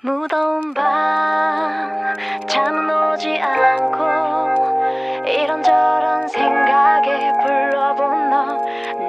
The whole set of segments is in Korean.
무더운 밤 잠은 오지 않고 이런저런 생각에 불러본 너.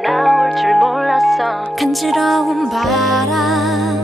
나올 줄 몰랐어. 간지러운 바람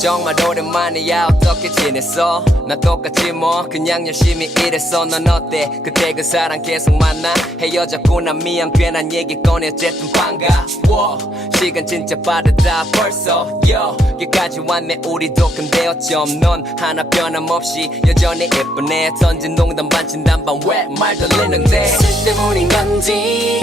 정말 오랜만이야 어떻게 지냈어? 나 똑같지 뭐. 그냥 열심히 일했어. 넌 어때? 그때 그 사람 계속 만나? 헤어졌구나. 미안. 괜한 얘기 꺼내. 어쨌든 반가워. 시간 진짜 빠르다. 벌써. 여기까지 왔네. 우리도 근데 어쩜 넌 하나 변함없이 여전히 예쁘네. 던진 농담 반 진담 반 왜 말 돌리는데? 쓸데문인 건지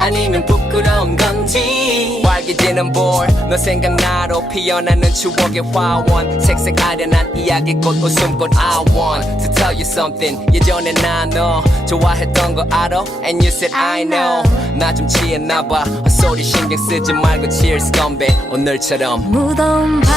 아니면 부끄러운 건지. 활기지는 볼너 생각나로 피어나는 추억의 화원. 색색 아련한 이야기꽃 웃음꽃 I want. To tell you something 예전에 나너 좋아했던 거 알아? And you said I know. 나 좀 취했나봐. 헛소리 신경 쓰지 말고 cheers 건배. 오늘처럼. 무더운 밤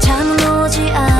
잠은 오지 않고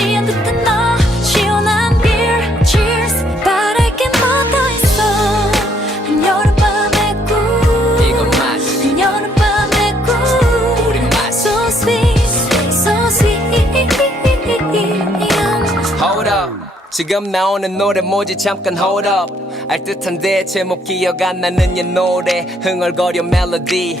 지금 나오는 노래 뭐지? 잠깐 hold up. 알듯한데 제목 기억 안 나는 옛 노래. 흥얼거려 멜로디.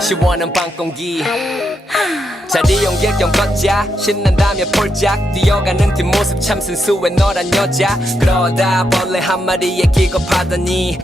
시원한 밤 공기. 자리 겸 걷자. 신난다며 폴짝. 뛰어가는 뒷모습 참 순수해 너란 여자. 그러다 벌레 한 마리에 기겁하더니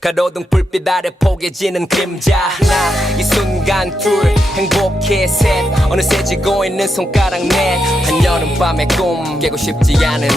가로등 불빛 아래 포개지는 그림자. 하나 이 순간 둘 행복해 셋. 어느새 지고 있는 손가락 넷. 한여름밤의 꿈 깨고 싶지 않은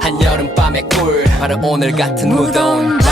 한여름밤의 꿀. 바로 오늘 같은 무더운 밤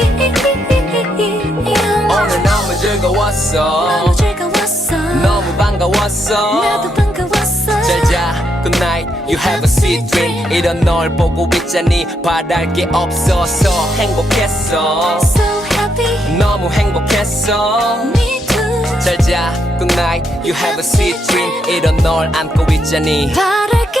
이런 널 보고 있자니 바랄 게 없어서 행복했어 So happy, 너무 행복했어 me too. 잘자 Good night You have a sweet dream 이런 널 안고 있자니 바랄 게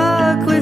stuck with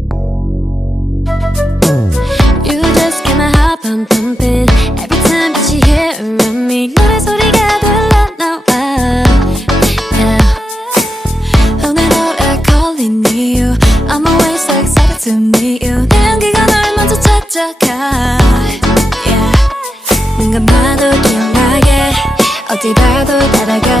어디 봐도 따라가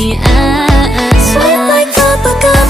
me. Ah, ah, ah. Sweet like bubblegum,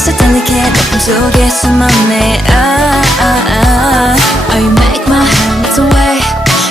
so delicate 속에서 맘에 ah, ah, ah. Oh you make my hands away.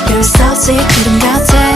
You're so sick 그림 같아.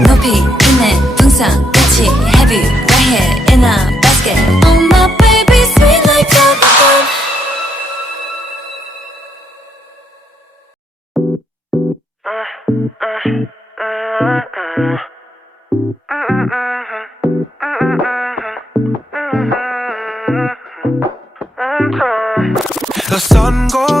The sun goes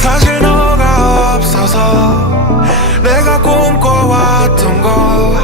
사실 너가 없어서 내가 꿈꿔왔던 거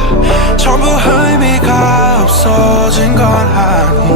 전부 의미가 없어진 건 아니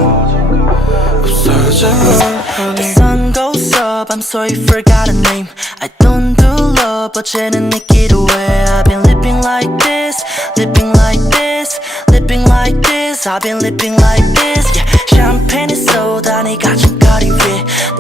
없어진 건 The 아니 sun goes up, I'm sorry, forgot a name. I don't do love, 어제는 느끼로 해. I've been living like this, living like this, living like this. I've been living like this. Yeah, champagne is soda, 네가.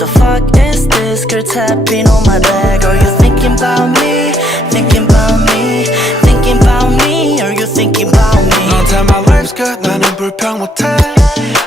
The fuck is this? girl tapping on my back. Are you thinking about me? Thinking about me? Thinking about me? Are you thinking about me? 너한테 my life's good 나는 불평 못해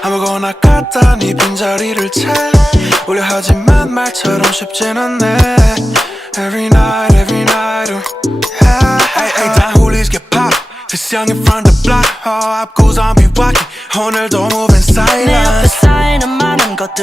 아무거나 갖다 네 빈자리를 채 우려 하지만 말처럼 쉽진 않네 Every night, every night ooh, yeah. Ay, ay, 다 홀리게 pop This young in front of the block 어, 앞구 zombie walking 오늘도 moving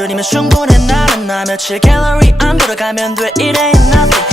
것들이면 충분해. 나는 나 며칠 갤러리 안 돌아가면 돼. It ain't nothing.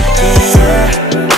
Yeah.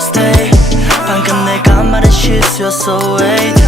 Stay. 방금 내가 말한 실수였어. Wait.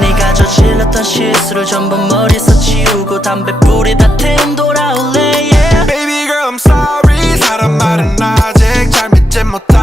네가 저질렀던 실수를 전부 머리에서 지우고 담배 뿌리 다 태움 돌아올래. Yeah. Baby girl I'm sorry. 사람 말은 아직 잘 믿지 못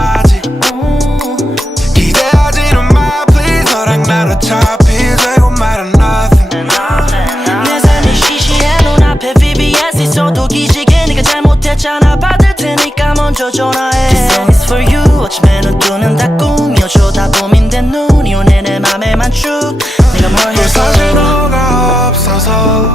전화해. This song is for you. 아침에 눈 뜨는 다 꿈이어줘 다. 고민된 눈이 오네 내 맘에 만 쭉. 네가 뭘또 사실 너가 없어서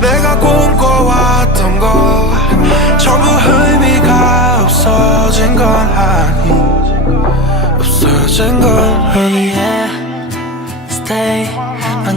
내가 꿈꿔왔던 거 전부 의미가 없어진 건 아니 없어진 건 아니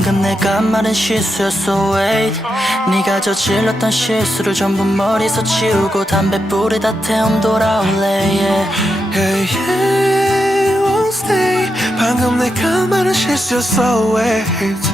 방금 내가 말한 실수였어 wait. 네가 저질렀던 실수를 전부 머리에서 지우고 담배 뿌리 다 태움 돌아올래 yeah. Hey, yeah, won't stay. 방금 내가 말한 실수였어 wait.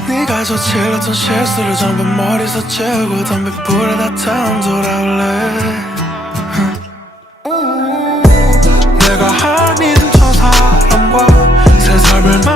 네가 저질렀던 실수를 전부 머리에서 채우고 담배 불에 다 타면 돌아올래. 내가 아닌 저 사람과 새 삶을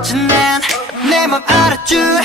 고민했지 난내 맘 알아줄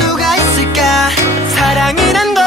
누가 있을까? 사랑이란 거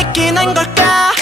있긴 한 걸까?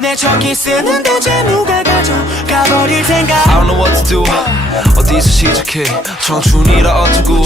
내 저기 쓰는 대체 누가 가져가버릴 생각. I don't know what to do. 어디서 시작해? 청춘이라 어쩌고?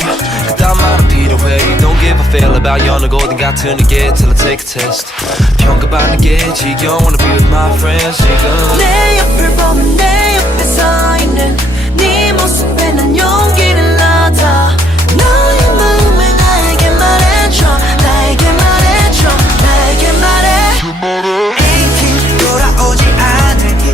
그딴 말은 필요해. You don't give a feel about 여느 어딘 같은 게 Till I take a test. 평가받는 게 지겨워 Wanna be with my friends 지금. 내 옆을 보면 내 옆에 서 있는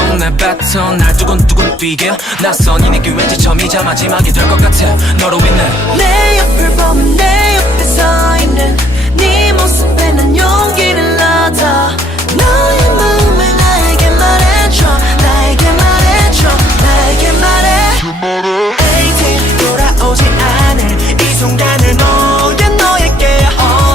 말이라도 내뱉어 날 두근두근 뛰게. 낯선 이 느낌 왠지 처음이자 마지막이 될 것 같아. 너로 인해. 내 옆을 보면 내 옆에 서 있는 네 모습에 난 용기를 얻어. 너의 마음을 나에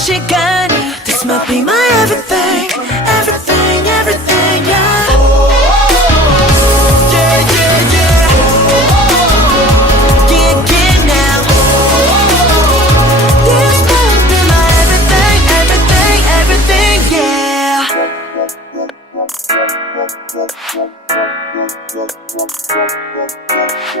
시간